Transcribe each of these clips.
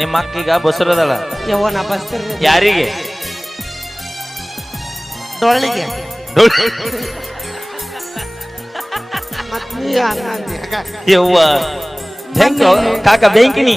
ನಿಮ್ಮ ಅಕ್ಕೀಗ ಬಸರದಳ ಯವ್ವ ನಾ ಯಾರಿಗೆ? ಡೊಳ್ಳಿಗೆ. ಮತ್ ನೀ ಅನ್ನಂದಿ ಯವ್ವ ಬೆಂಕಿ ಕಾಕ ಬೆಂಕಿನಿ?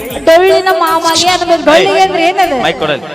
ನಮ್ಮ ಮಾಮಗೆ ಅನ್ಬೇಕು ಡೊಳ್ಳಿಗೆ ಅಂದ್ರೆ ಏನದ? ಮೈ ಕೊಡಲಿ.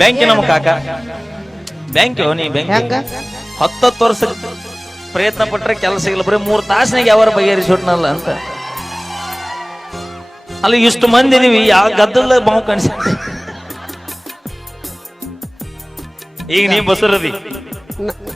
ಬ್ಯಾಂಕಿ ನಮ್ಮ ಕಾಕ. ಬ್ಯಾಂಕ್ ನೀ ಬ್ಯಾಂಕ್ ಹೆಂಗ? ಹತ್ತತ್ತು ವರ್ಷ ಪ್ರಯತ್ನ ಪಟ್ರೆ ಕೆಲಸ ಇಲ್ಲ ಬರೀ ಮೂರು ತಾಸಿನಾಗ ಯಾವ ಬಗೆಹರಿಸಿಟ್ನಲ್ಲ ಅಂತ. ಅಲ್ಲಿ ಇಷ್ಟು ಮಂದಿ ಇದೀವಿ ಯಾವ ಗದ್ದಲ ಬಾವು ಕಾಣಿಸ ಈಗ ನೀ ಬಸರದಿ.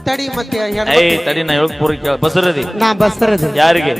ತಡಿ ಮತ್ತೆ ಹೆಣ್ಮಕ್ಳು- ತಡಿ ನಾ ಹೇಳಕ್ ಪೂರ ಕೇಳ ಬಸರದಿ. ನಾ ಬಸ್ತಿರದು ಯಾರಿಗೆ?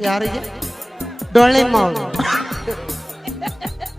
ಯಾರಿಗೆ? ಡೊಳ್ಳೆ ಮಾವು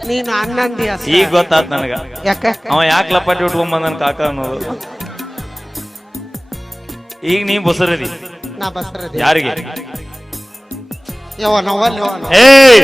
ನೀನು ಅನ್ನಂದಿ. ಈಗ ಗೊತ್ತಾತ್ ನನಗ. ಯಾಕ? ಅವ ಯಾಕೆ ಲಪಾಟಿ ಉಟ್ಕೊಂಡ್ ಬಂದನ್ ಕಾಕ ಅನ್ನೋದು. ಈಗ ನೀ ಬಸರದಿ. ನಾ ಬಸರದಿ. ಯಾರಿಗೆ? ನಾವಲ್ಲಿ ಏಯ್!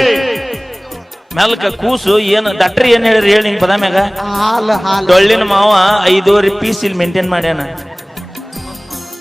ಮೆಲ್ಕ ಕೂಸು ಏನು ಡಾಕ್ಟರ್ ಏನ್ ಹೇಳಿರಿ ಹೇಳಿ ನಿಂಗೆ ಪದ ಮ್ಯಾಗ ಹಾಲು ಹಾಲು. ಡೊಳ್ಳಿನ ಮಾವ ಐದೂವರೆ ಪೀಸ್ ಇಲ್ಲಿ ಮೇಂಟೈನ್ ಮಾಡ್ಯಾನ.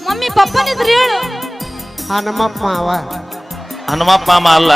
ಮಮ್ಮಿ ಪಪ್ಪನಿದ್ರು ಹೇಳು. ಹನುಮಪ್ಪ ಮಾವ. ಹನುಮಪ್ಪ ಮಾಮ ಅಲ್ಲ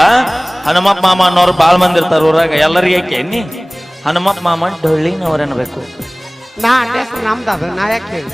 ಹನುಮಪ್ಪ ಮಾಮ ಅನ್ನೋರು ಬಾಳ್ ಮಂದಿ ಇರ್ತಾರ ಊರಾಗ ಎಲ್ಲರಿಗೆ ಯಾಕೆ ನೀ ಹನುಮಪ್ಪ ಮಾಮ ಡೊಳ್ಳಿನವ್ರ ಅನ್ಬೇಕು. ನಾ ಅಡ್ರೆಸ್ ನಮ್ದು ಅದು ನಾ ಯಾಕೆ ಹೇಳಿ?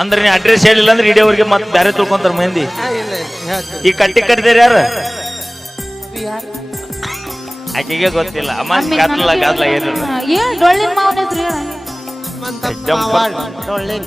ಅಂದ್ರೆ ನೀ ಅಡ್ರೆಸ್ ಹೇಳಿಲ್ಲ ಅಂದ್ರೆ ಇಡೀವರೆಗೆ ಮತ್ತೆ ಬೇರೆ ತಿಳ್ಕೊಂತಾರ ಮಂದಿ. ಈ ಕಟ್ಟಿ ಕಟ್ಟಿದಾರೆ ಯಾರು? ಆಕೆಗೆ ಗೊತ್ತಿಲ್ಲ. ಅಮ್ಮ ಗದ್ಲ ಗದ್ಲ ಏನಿಲ್ಲ. ಏನ್ ಡೊಳ್ಳಿನ ಮಾವನ ಹೆಸರು ಹೇಳ. ಡೊಳ್ಳಿನ.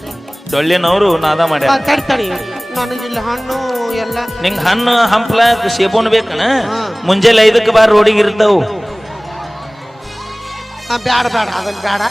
ಡೊಳ್ಳಿನವರು ನಾದ ಮಾಡ್ಯಾರ. ತಡಿ ತಡಿ ನನಗಿಲ್ಲಿ ಹಣ್ಣು ಎಲ್ಲ. ನಿಂಗ್ ಹಣ್ಣು ಹಂಪ್ಲ ಸೇಬೋನ್ ಬೇಕನ? ಹಾ. ಮುಂಜಾನೆ ಐದಕ್ಕೆ ಬಾರ್ ರೋಡಿಗೆ ಇರ್ತಾವು. ಆ, ಬ್ಯಾಡ ಬ್ಯಾಡ ಅದನ್ನ ಬ್ಯಾಡ.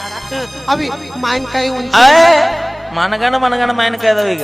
ಅವಿ ಮಾವಿನಕಾಯಿ ಮನಗಣ ಮನಗಣ ಮಾವಿನಕಾಯಿ ಅದಾವ ಈಗ.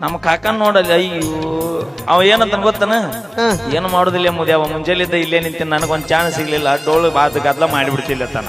ನಮ್ಮ ಕಾಕನ್ ನೋಡಲ್ಲ ಅಯ್ಯೋ. ಅವ ಏನಂತ ಗೊತ್ತನ? ಹಾ. ಏನು ಮಾಡೋದಿಲ್ಲ ಮುದ್ಯಾವ? ಮುಂಜಾಲಿದ್ದ ಇಲ್ಲೇ ನಿಂತ ನನಗೊಂದು ಚಾನ್ಸ್ ಸಿಗ್ಲಿಲ್ಲ. ಡೋಳು ಬಾತ್ ಗದ್ಲ ಮಾಡಿಬಿಡ್ತಿಲ್ಲ ತಾನ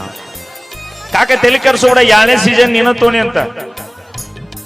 ಕಾಕ ತಲೆ ಕರ್ಸೋಡ ಯಾಳೆ ಸೀಸನ್ ನಿನ್ನ ತೋಣಿ ಅಂತ.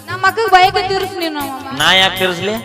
ನಮ್ಮ ಮಕ್ಕಗ್ ಬಯಕ ತೀರ್ಸು ನೀನು ನಾ ಯಾಕೆ ತಿರ್ಸ್ಲಿ?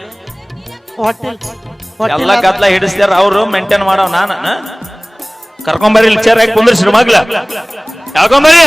ಎಲ್ಲ ಗದ್ಲ ಹಿಡಿಸ್ತಾರ ಅವ್ರು ಮೇಂಟೈನ್ ಮಾಡವ್ ನಾನು ಕರ್ಕೊಂಬರಿ ಇಲ್ಲಿ ಚೇರ್ ಹಾಕಿ ಕುಂದ್ರಿಸ್ರಿ ಮಗ್ಲ. ಯಾಕೊಂಬರಿ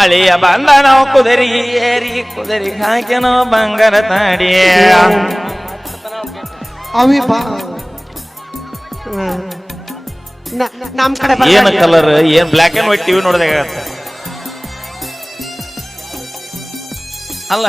ಅಳಿಯ ಬಂದ ನಾವು ಕುದರಿ ಏರಿ ಕುದರಿ ಹಾಕೆನೋ ಬಂಗಾರ ತಾಡಿ ಅವಿ ಬಾ. ನಮ್ ಕಡೆ ಏನ್ ಕಲರ್ ಏನ್ ಬ್ಲಾಕ್ ಅಂಡ್ ವೈಟ್ ಟಿವಿ ನೋಡಿದಾಗ ಅಲ್ಲ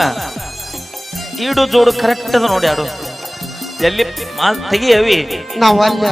ಈಡು ಜೋಡು ಕರೆಕ್ಟ್ ಅದ ನೋಡಿ ಆಡು. ಎಲ್ಲಿ ಮಾಲ್ ತೆಗಿಯವಿ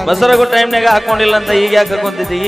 ಬಸರಗು ಟೈಮ್ನಾಗ ಹಾಕೊಂಡಿಲ್ಲ ಅಂತ ಈಗ ಯಾಕೆ ಹಾಕೊಂತಿದ್ದೀ?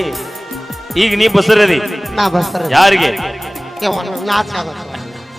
ಈಗ ನೀ ಬಸರದಿ. ಯಾರಿಗೆ? ನಾಚ.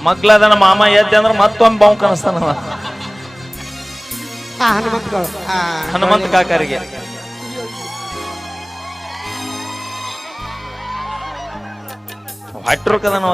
ಮಗ್ಲದನ ಮಾಮ ಎದ್ದೆ ಅಂದ್ರೆ ಮತ್ತೊಂದು ಬಾವು ಕಾಣಿಸ್ತಾನವ ಆ, ಹನುಮಂತಗಳು. ಆ, ಹನುಮಂತ ಕಾಕರಿಗೆ. ಹೊಟ್ಟರು ಕದನ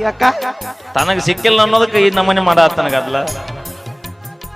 ಯಾಕ? ತನಗ ಸಿಕ್ಕಿಲ್ಲ ಅನ್ನೋದಕ್ಕೆ ಈ ನಮ್ಮನೆ ಮಾಡ ತನಗದ್ಲ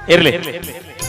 ಇರ್ಲಿ.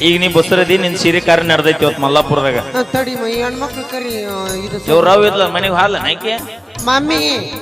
ಈಗ ನೀ ಬಸ್ರದಿ ನಿನ್ ಸೀರೆ ಕಾರ್ಯ ನಡೆದೈತಿ ಇವತ್ತು ಮಲ್ಲಾಪುರದಾಗ. ತಡಿ ಮ, ಈ ಹೆಣ್ಮಕ್ಳು ಕರಿ ಆ, ಇದು ಸ- ಇವ್ರು ರಾವ್ ಇದ್ಲ ಮನೆಗೆ ಹಾಲ ನಾಯ್ಕೆ? ಮಮ್ಮಿ.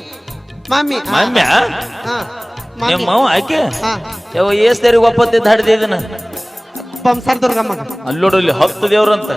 ಮಮ್ಮಿ. ಆ, ಮಮ್ಮಿ. ನಿಮ್ಮ ಮಾವ ಆಕೆ? ಯಾವ ಏಸ್ ದೇವ್ರಿಗೆ ಹಡ್ದಿ ಇದನ್ನ? ಬಂಸಾರ್ ದುರ್ಗಮ್ಮ ಅಲ್ಲೋಡಲ್ಲಿ ಹತ್ತು ದೇವ್ರಂತ.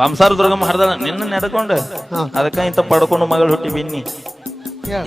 ಬಂಸಾರ ದುರ್ಗಮ್ಮ ಹಡ್ದಾಳ ನಿನ್ನ ನಡ್ಕೊಂಡು. ಅದಕ್ಕ ಇಂತ ಪಡ್ಕೊಂಡು ಮಗಳು ಹುಟ್ಟಿ ಬಿನ್ನಿ.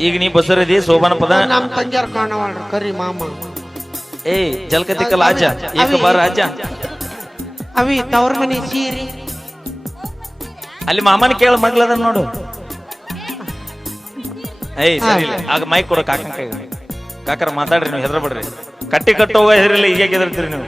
ಈಗ ನೀ ಬಸರದಿ ಸೋಬನ ಪದ. ನಮ್ಮ ತಂಗಿಯರ್ ಕಾಣವಲ್ರಿ ಕರಿ ಮಾಮ. ಏ ಜಲ್ಕತಿಕ ಆಜ ಏಕ ಬಾರ ಆಜ ಅವಿ ತವ್ರ ಮನಿ ಸೀರಿ. ಅಲ್ಲಿ ಮಾಮನ ಕೇಳ ಮಗ್ಲದ ನೋಡು. ಏಯ್ ಸರಿ ಇಲ್ಲ. ಆಗ ಮೈಕ್ ಕೊಡೋ ಕಾಕ. ಕಾಕರ ಮಾತಾಡ್ರಿ ನೀವು ಹೆದರ್ಬೇಡ್ರಿ. ಕಟ್ಟಿ ಕಟ್ಟೋ ಹೆದರಿಲ್ಲ ಈಗ ಹೆದರ್ತೀರಿ ನೀವು.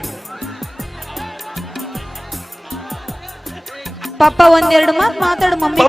ಪಪ್ಪ ಒಂದೆರಡು ಮಾತು ಮಾತಾಡು mummy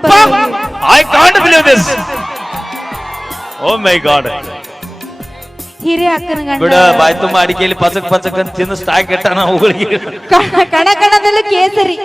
I can't believe this oh my god ಹಿರಿಯ ಅಕ್ಕನ ಬಿಡ ಗಂಡ ಬಾಯ್ ತುಂಬ ಅಡಿಕೆಯಲ್ಲಿ ಪಚಕ್ ಪಚಕ್ ಅಂತ ತಿಂದು ಸ್ಟಾಕ್ ಇಟ್ಟಾನ ಅವುಗಳಿಗೆ ಕಣ- ಕಣ ಕಣದಲ್ಲೂ ಕೇಸರಿ.